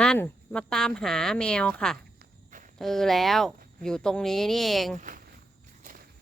นั่นมาตามหาแมวค่ะ เจอแล้วอยู่ตรงนี้นี่เอง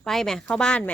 ไปแหมเข้าบ้านแหม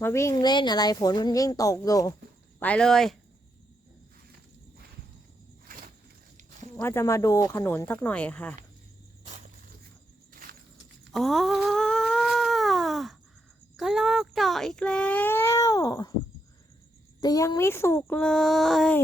มาวิ่งเล่นอะไรฝนมันยิ่งตกอยู่ ไปเลย ว่าจะมาดูขนุนสักหน่อยค่ะ อ๋อก็ลอกเจาะอีกแล้ว แต่ยังไม่สุกเลย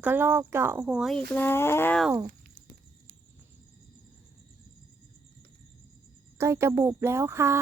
มก็ลอกเจาะหัวอีกแล้ว ใกล้จะบุบแล้วค่ะ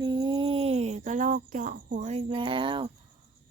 นี่ก็ลอกเจาะหัวอีกแล้ว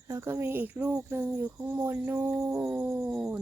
แล้วก็มีอีกลูกหนึ่งอยู่ข้างบนนู่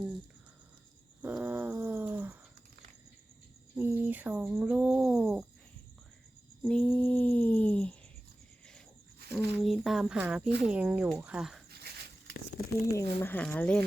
นเออมีสองลูก นี่ มีตามหาพี่เฮงอยู่ค่ะ พี่เฮงมาหาเล่น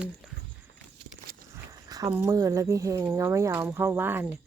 คำมืดแล้วพี่เฮงก็ไม่ยอมเข้าบ้านเนี่ย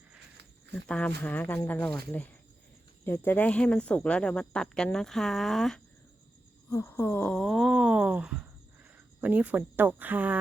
ตามหากันตลอดเลย เดี๋ยวจะได้ให้มันสุกแล้วเดี๋ยวมาตัดกันนะคะ โอ้โห วันนี้ฝนตกค่ะ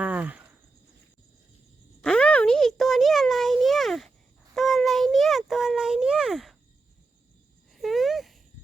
อ้าว นี่อีกตัวนี่อะไรเนี่ย ตัวอะไรเนี่ย ตัวอะไรเนี่ย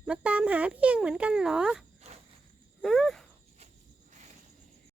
มาตามหาพี่เฮงเหมือนกันเหรอ